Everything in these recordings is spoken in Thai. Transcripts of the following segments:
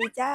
ดีจ้า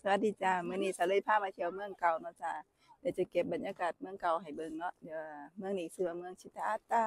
สวัสดีจ้ามื้อนี้สาเลยพามาเที่ยวเมืองเก่าเนาะจ้าเดี๋ยวจะเก็บบรรยากาศเมืองเก่าให้เบิ่งเนาะเดี๋ยวเมืองนี้ชื่อว่าเมืองชิตาอาตา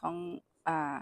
ของอ่า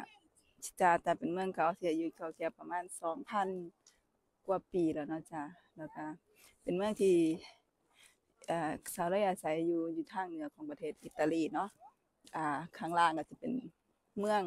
ชิตาอาตาเป็นเมืองเก่าที่อายุเก่าแก่ประมาณ2,000กว่าปีแล้วเนาะจ้าแล้วก็เป็นเมืองที่อ่อสาวเลยอาศัยอยู่อยู่ทางเหนือของประเทศอิตาลีเนาะอ่าข้างล่างก็จะเป็นเมือง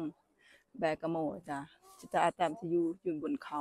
แบกาโมจ้าจิตาอาตาจะอยู่อยู่บนเขา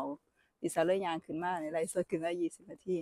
ดิสาเลยยางขึ้นมาในไลฟ์สดขึ้นมา20นาที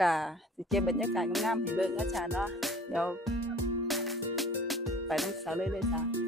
กะสิเก็บบรรยากาศงามๆให้เบิ่งนะจ๊ะเนาะเดี๋ยวไปน้องสาเลยเลยจ้ะ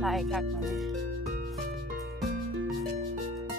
หลายคักมาเนี่ย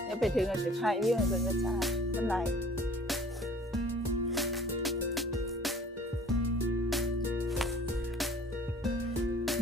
เดี๋ยวไปถึงก็จะพายวิวให้เบิ่งนะจ๊ะคนหลาย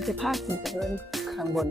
จะพาขึ้นไปเดินข้างบน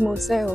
โมเซล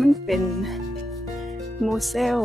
มันเป็นโมเซล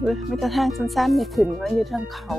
ไม่แต่ทางสั้นๆไม่ขึ้นว่าอยู่ทางเขา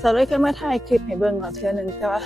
สาวเลยเคยมาถ่ายคลิปให้เบิ่งก่อนเทื่อหนึงแต่ว่า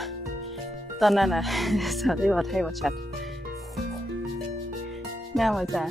ตอนนั้นน่ะสาวเลยว่าไทยว่าชัดง่ามว่าจะ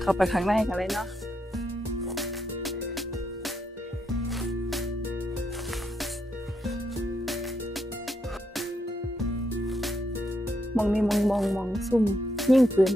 เข้าไปข้างในกันเลยเนาะมองนี่มองมองมองซุ่มยิ่งปืน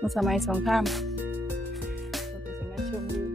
มันสมัยสองครามเราก็จะมาชมวิว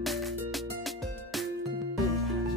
ปืนทาง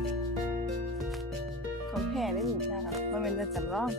ของแท้ได้หนิจ้ามันเป็นเรือจำลอง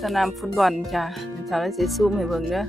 สนามฟุตบอลจ้ะเป็นชาวไรสีซูมให้เบิ่งเด้อ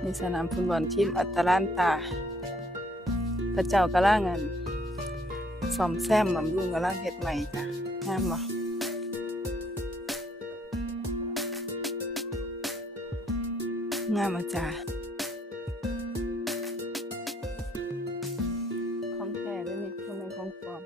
ในสนามฟุตบอลทีมอัตแลนตาพระเจ้ากำลังอันซ่อมแซมบำรุงกำลังเฮ็ดใหม่จ้ะงามบ่ งามอะจ้ะของแท้เด้อนี่บ่แม่นของปลอม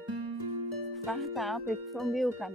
ไป้าจ้าเอาไปชมวิวกัน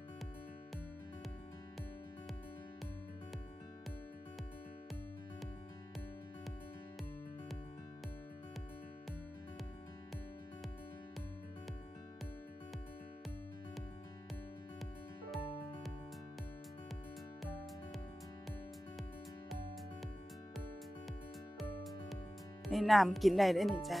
นี่น้ำกินได้ได้นี่จ้า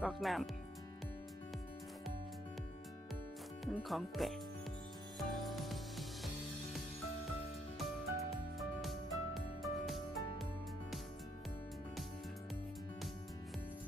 กรอกน้ำมันของแปลก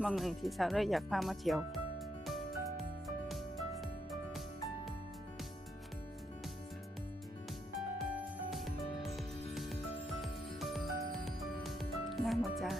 มองหนึ่งที่สาวเลยอยากพามาเที่ยว หมาจ้า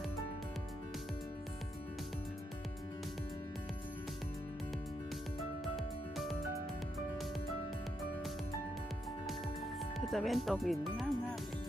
ก็จะเว้นตกหินงามงามเลย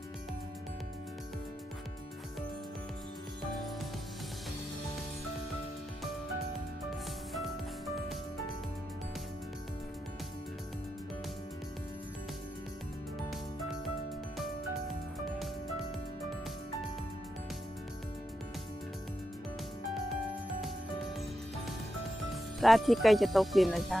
พระอาทิตย์ใกล้จะตกดินแล้วจ้า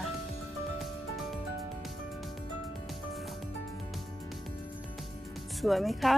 สวยไหมคะ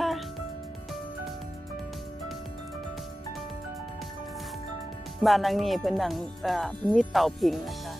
บ้านหลังนี้เป็นหลังเป็นมีเต่าผิงนะจ๊ะ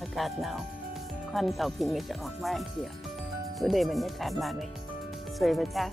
อากาศหนาวควันเตาผิงก็จะออกมาเสียสวยเดบรรยากาศมากเลย สวยปะจ้า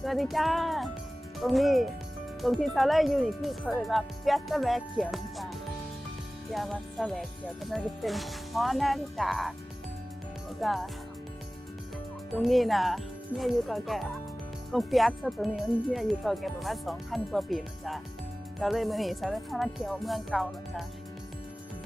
สวัสดีจ้า ตรงนี้ ตรงที่ซาเล่อยู่นี่คือเขาเรียกว่าเปียสแวกเขียวนะจ๊ะยาวัดสะแวกเขียวก็จะเป็นหอนาฬิกาแล้วก็ตรงนี้นะเนี่ยอยู่เก่าแก่ตรงเปียกซะตรงนี้มันเนี่ยอยู่เก่าแก่ประมาณ2,000กว่าปีนะจ๊ะก็เลยเมื้อนี้สาเลยพามาเที่ยวเมืองเก่านะจ๊ะ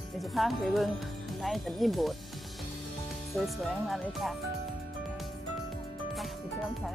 เดี๋ยวจะพาไปเบิ่งข้างในจะมีโบสถ์สวยๆทั้งนั้นเลยจ้ะไปไปเที่ยวใช้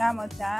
งา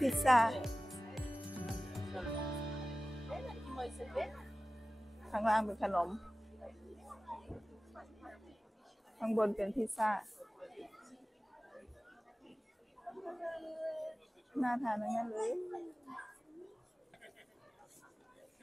พิซซ่าข้างล่างเป็นขนม ข้างบนเป็นพิซซ่า น่าทานทั้งนั้นเลย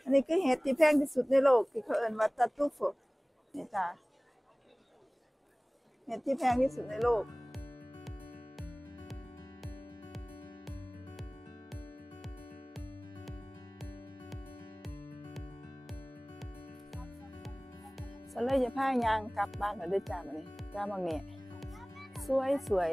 อันนี้คือเห็ดที่แพงที่สุดในโลก ที่เขาเอิ้นว่าตัตุโฟนี่จ้าเห็ดที่แพงที่สุดในโลก ฉันเลยจะพายางกลับบ้านแล้วเด้วยจ้ามาเลยจ้าบางเนี่ยสวยสวย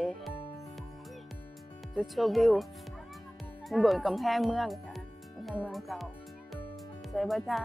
จุดโชว์วิวมันบนกำแพงเมืองจ้ะกำแพงเมืองเก่าสวยป่ะจ้า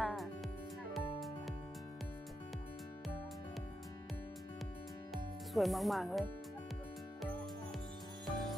สวยมากๆเลย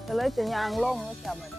ก็เลยจะยางล่งแล้วจ้ะมัน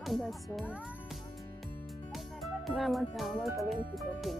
ก็ได้สวย งามมากจ้าเราจะเล่นสิบกิน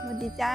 สวัสดีจ้า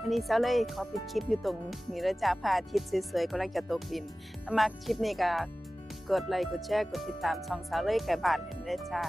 วันนี้เซาเลยขอปิดคลิปอยู่ตรงนี้แล้วจ้าพระอาทิตย์สวยๆกำลังจะตกดินถ้ามาคลิปนี้ก็กดไลค์กดแชร์กดติดตามช่องเซาเลยไก่บ้านเห็นเลยจ้า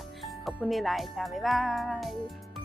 ขอบคุณนี่หลายจ้าบ๊ายบาย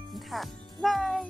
คุณค่ะบาย